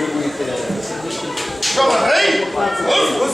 ви, гей? Ус, ус,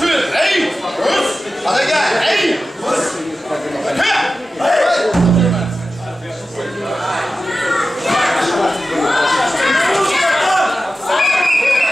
сюди, гей, ус, а таке, гей, ус, таке, гей.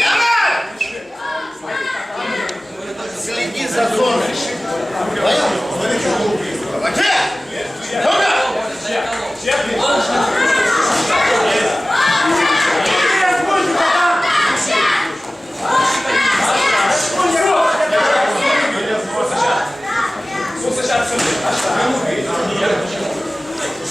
Яна! Следи за зоной. Понял?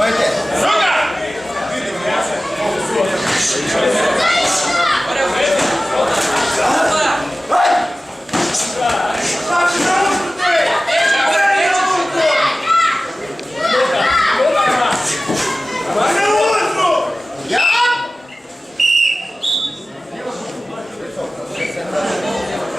Давайте. Сука!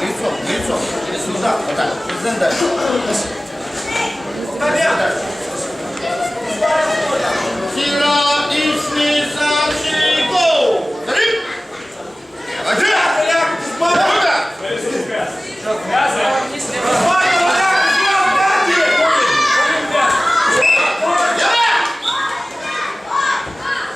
Лицо, лицо. Сюда, вот так. Президент дальше. Сила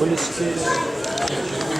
Polícia.